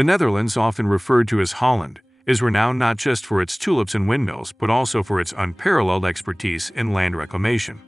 The Netherlands, often referred to as Holland, is renowned not just for its tulips and windmills, but also for its unparalleled expertise in land reclamation.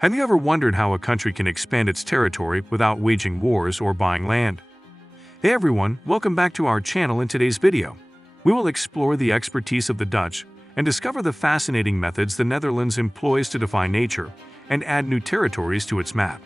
Have you ever wondered how a country can expand its territory without waging wars or buying land? Hey everyone, welcome back to our channel in today's video. We will explore the expertise of the Dutch and discover the fascinating methods the Netherlands employs to define nature and add new territories to its map.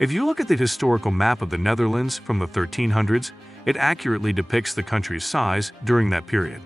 If you look at the historical map of the Netherlands from the 1300s, it accurately depicts the country's size during that period.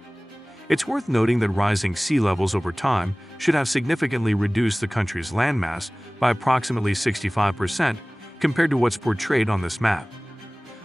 It's worth noting that rising sea levels over time should have significantly reduced the country's landmass by approximately 65% compared to what's portrayed on this map.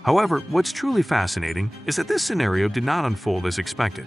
However, what's truly fascinating is that this scenario did not unfold as expected.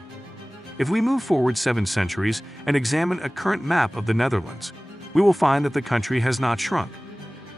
If we move forward seven centuries and examine a current map of the Netherlands, we will find that the country has not shrunk.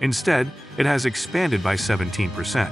Instead, it has expanded by 17%.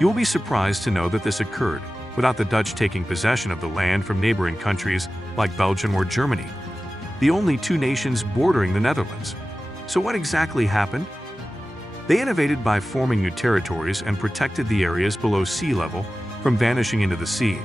You will be surprised to know that this occurred without the Dutch taking possession of the land from neighboring countries like Belgium or Germany, the only two nations bordering the Netherlands. So what exactly happened? They innovated by forming new territories and protected the areas below sea level from vanishing into the sea.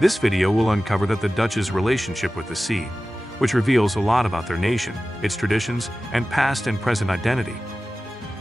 This video will uncover that the Dutch's relationship with the sea, which reveals a lot about their nation, its traditions, and past and present identity.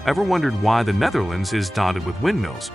Ever wondered why the Netherlands is dotted with windmills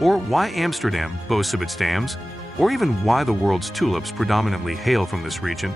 or why Amsterdam boasts of its dams, or even why the world's tulips predominantly hail from this region.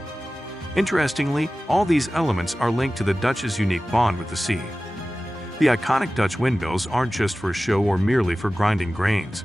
Interestingly, all these elements are linked to the Dutch's unique bond with the sea. The iconic Dutch windmills aren't just for show or merely for grinding grains.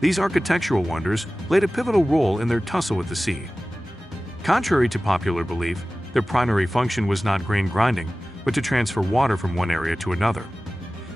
These architectural wonders played a pivotal role in their tussle with the sea. Contrary to popular belief, their primary function was not grain grinding, but to transfer water from one area to another.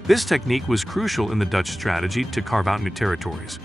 This technique was crucial in the Dutch strategy to carve out new territories.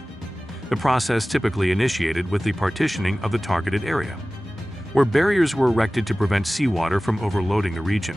The process typically initiated with the partitioning of the targeted area, where barriers were erected to prevent seawater from overloading the region.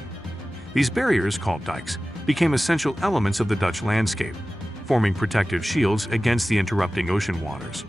These barriers, called dikes, became essential elements of the Dutch landscape, forming protective shields against the interrupting ocean waters.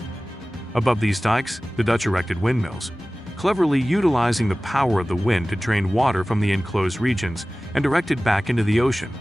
Above these dikes, the Dutch erected windmills, cleverly utilizing the power of the wind to drain water from the enclosed regions and direct it back into the ocean,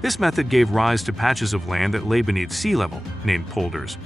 this method gave rise to patches of land that lay beneath sea level, named polders.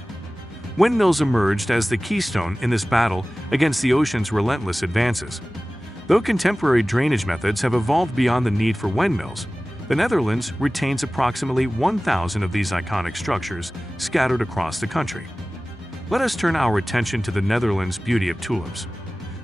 Windmills emerged as the keystone in this battle against the ocean's relentless advances. Though contemporary drainage methods have evolved beyond the need for windmills, the Netherlands retains approximately 1,000 of these iconic structures scattered across the country. Let us turn our attention to the Netherlands' beauty of tulips.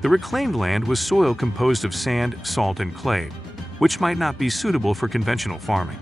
The reclaimed land was soil composed of sand, salt, and clay, which might not be suitable for conventional farming.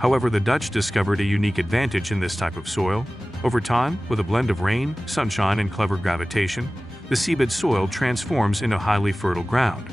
However, the Dutch discovered a unique advantage in this type of soil. Over time, with a blend of rain, sunshine, and clever gravitation, the seabed soil transforms into highly fertile ground,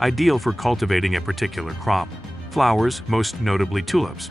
ideal for cultivating a particular crop, flowers, most notably tulips.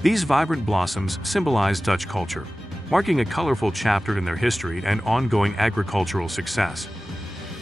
These vibrant blossoms symbolize Dutch culture, marking a colorful chapter in their history and ongoing agricultural success.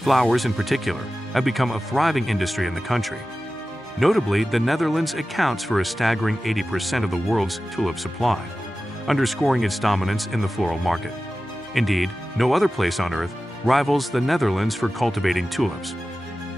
Flowers, in particular, have become a thriving industry in the country, Notably, the Netherlands accounts for a staggering 80% of the world's tulip supply, underscoring its dominance in the floral market. Indeed, no other place on Earth rivals the Netherlands for cultivating tulips.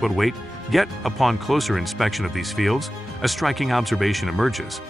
But wait, yet upon closer inspection of these fields, a striking observation emerges.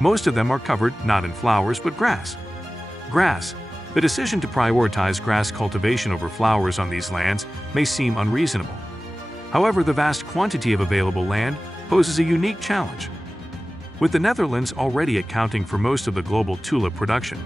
Most of them are covered not in flowers but grass. Grass. The decision to prioritize grass cultivation over flowers on these lands may seem unreasonable. However, the vast quantity of available land poses a unique challenge. With the Netherlands already accounting for most of the global tulip production,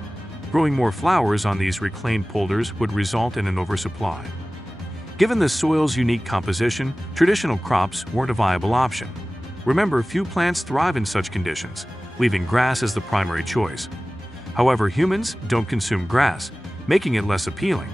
growing more flowers on these reclaimed polders would result in an oversupply. Given the soil's unique composition, traditional crops weren't a viable option. Remember, few plants thrive in such conditions, leaving grass as the primary choice. However, humans don't consume grass, making it less appealing.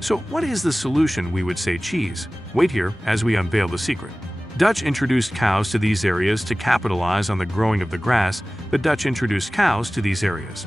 So what is the solution we would say cheese? Wait here as we unveil the secret. Dutch introduced cows to these areas to capitalize on the growing of the grass, the Dutch introduced cows to these areas.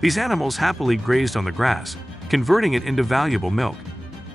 These animals happily grazed on the grass, converting it into valuable milk.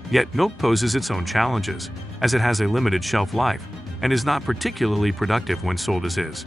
Yet milk poses its own challenges, as it has a limited shelf life and is not particularly productive when sold as is.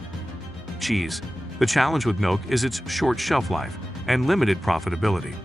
Cheese. The challenge with milk is its short shelf life and limited profitability.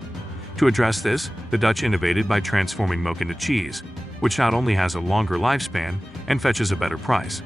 To address this, the Dutch innovated by transforming milk into cheese, which not only has a longer lifespan and fetches a better price.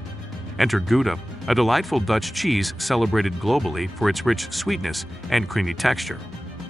Enter Gouda, a delightful Dutch cheese celebrated globally for its rich sweetness and creamy texture.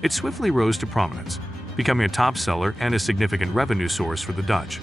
it swiftly rose to prominence, becoming a top seller and a significant revenue source for the Dutch.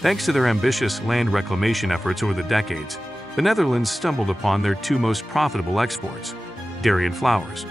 Thanks to their ambitious land reclamation efforts over the decades, the Netherlands stumbled upon their two most profitable exports, dairy and flowers.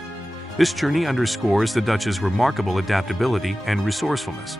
This journey underscores the Dutch's remarkable adaptability and resourcefulness.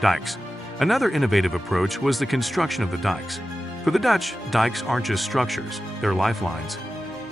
Dikes. Another innovative approach was the construction of the dikes. For the Dutch, dikes aren't just structures, they're lifelines.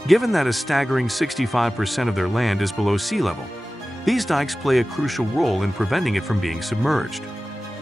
Given that a staggering 65% of their land is below sea level, these dikes play a crucial role in preventing it from being submerged.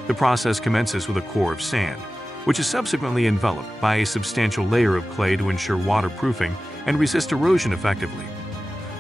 The process commences with a core of sand, which is subsequently enveloped by a substantial layer of clay to ensure waterproofing and resist erosion effectively.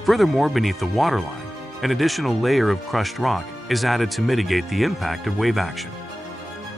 Furthermore, beneath the waterline, an additional layer of crushed rock is added to mitigate the impact of wave action.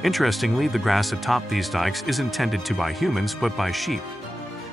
Interestingly, the grass atop these dikes is intended to by humans but by sheep.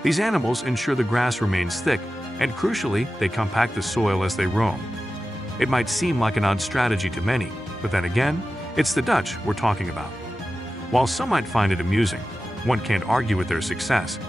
These animals ensure the grass remains thick, and crucially, they compact the soil as they roam. It might seem like an odd strategy to many, but then again, it's the Dutch we're talking about. While some might find it amusing, one can't argue with their success.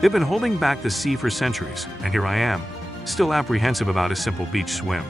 They've been holding back the sea for centuries, and here I am, still apprehensive about a simple beach swim.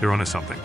They're onto something.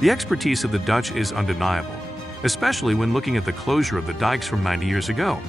The expertise of the Dutch is undeniable, especially when looking at the closure of the dikes from 90 years ago.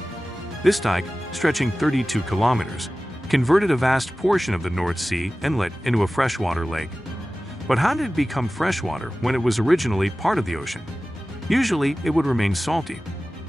This dike, stretching 32 kilometers, converted a vast portion of the North Sea inlet into a freshwater lake. But how did it become freshwater when it was originally part of the ocean? Usually, it would remain salty.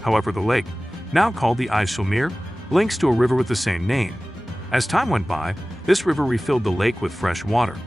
However, the lake, now called the IJsselmeer, links to a river with the same name. As time went by, this river refilled the lake with fresh water.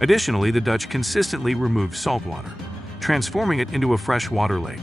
Additionally, the Dutch consistently removed salt water transforming it into a freshwater lake.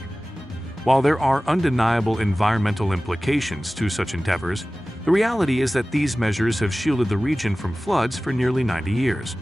While there are undeniable environmental implications to such endeavors, the reality is that these measures have shielded the region from floods for nearly 90 years.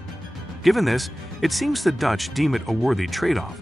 Given this, it seems the Dutch deem it a worthy trade-off.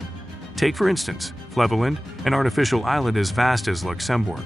Take for instance, Flevoland, an artificial island as vast as Luxembourg.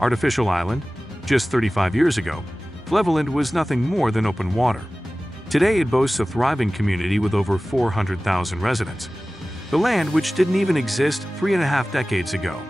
Artificial island? Just 35 years ago, Flevoland was nothing more than open water. Today it boasts a thriving community with over 400,000 residents, the land which didn't even exist three and a half decades ago.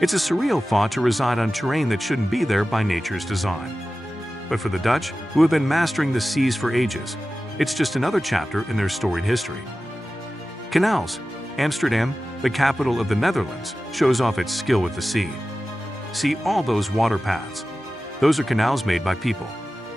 It's a surreal thought to reside on terrain that shouldn't be there by nature's design. But for the Dutch, who have been mastering the seas for ages, it's just another chapter in their storied history. Canals. Amsterdam, the capital of the Netherlands, shows off its skill with the sea. See all those water paths. Those are canals made by people.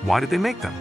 Why did they make them?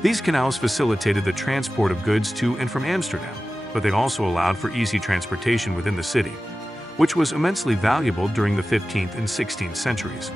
These canals facilitated the transport of goods to and from Amsterdam, but they also allowed for easy transportation within the city, which was immensely valuable during the 15th and 16th centuries.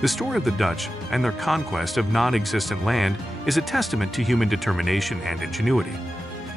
The story of the Dutch and their conquest of non-existent land is a testament to human determination and ingenuity.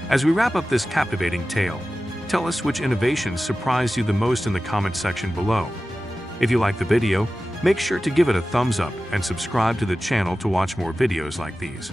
As we wrap up this captivating tale, tell us which innovations surprised you the most in the comment section below. If you liked the video, make sure to give it a thumbs up and subscribe to the channel to watch more videos like these.